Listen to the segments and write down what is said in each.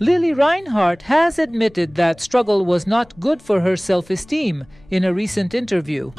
Lili Reinhart has admitted that struggle was not good for her self esteem in a recent interview.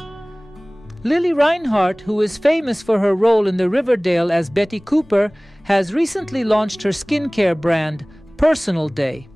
Lili Reinhart, who is famous for her role in the Riverdale as Betty Cooper, has recently launched her skincare brand, Personal Day.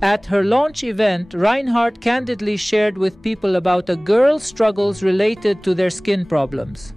At her launch event, Reinhart candidly shared with people about a girl's struggles related to their skin problems.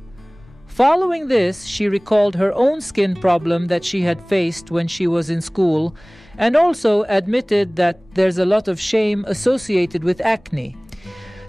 Following this, she recalled her own skin problem that she had faced when she was in school and also admitted that there's a lot of shame associated with acne.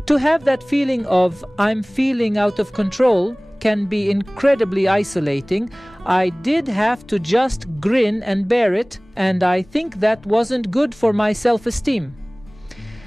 To have that feeling of, I'm feeling out of control, can be incredibly isolating. I did have to just grin and bear it, and I think that wasn't good for my self esteem.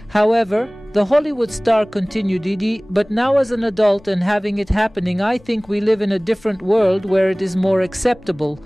However, the Hollywood star continued Didi, but now as an adult and having it happening, I think we live in a different world where it is more acceptable.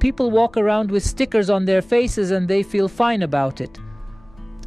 People walk around with stickers on their faces and they feel fine about it.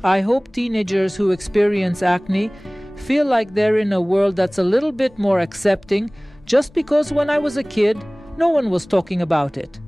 I hope teenagers who experience acne feel like they're in a world that's a little bit more accepting just because when I was a kid, no one was talking about it.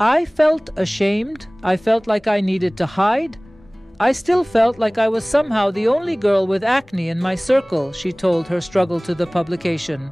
I felt ashamed. I felt like I needed to hide. I still felt like I was somehow the only girl with acne in my circle, she told her struggle to the publication.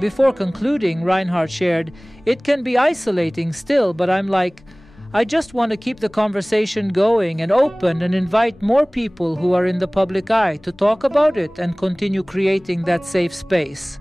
Before concluding, Reinhart shared, It can be isolating still, but I'm like, I just want to keep the conversation going and open and invite more people who are in the public eye to talk about it and continue creating that safe space.